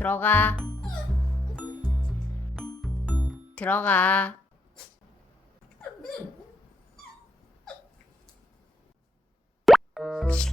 들어가. 들어가.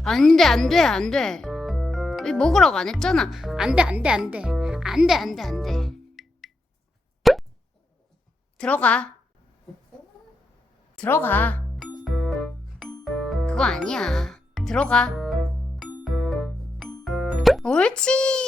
안 돼, 안 돼, 안 돼. 왜 먹으라고 안 했잖아. 안 돼, 안 돼, 안 돼. 안 돼, 안 돼, 안 돼. 들어가. 들어가. 그거 아니야. 들어가. 옳지.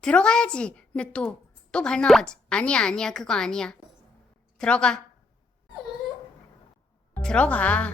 들어가야지. 근데 또, 또 발 나와지. 아니야, 아니야. 그거 아니야. 들어가. 들어가.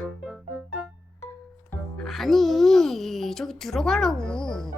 아니, 저기 들어가라고.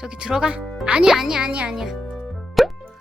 저기 들어가. 아니, 아니, 아니, 아니야.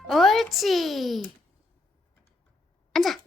옳지. 앉아.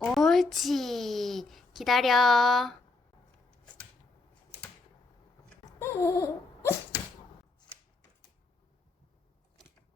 옳지. 기다려.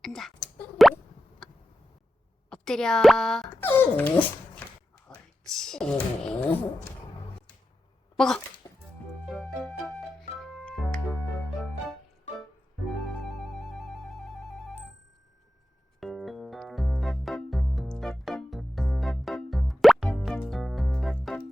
앉아. 엎드려. 옳지. 먹어.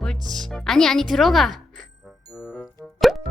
옳지. 아니 아니 들어가.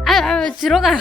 아, 아 들어가.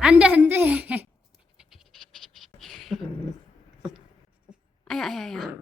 안돼 안돼. 아야 아야 아야.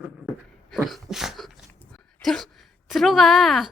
들어 들어가.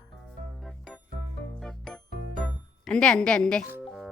안돼 안돼 안돼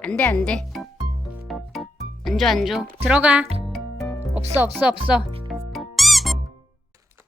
안돼 안돼. 안줘 안줘. 들어가. 없어 없어 없어.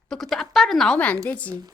너 그때 아빠를 나오면 안 되지.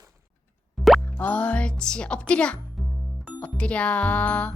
옳지 엎드려 엎드려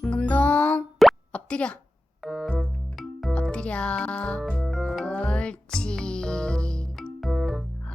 김금동 엎드려 엎드려. 옳지.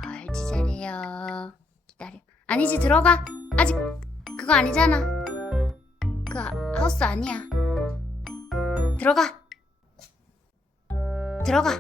옳지 잘해요. 기다려. 아니지 들어가 아직 그거 아니잖아. 그 하- 하우스 아니야. 들어가. 들어가.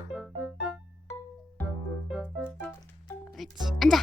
옳지 앉아.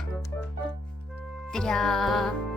엎드려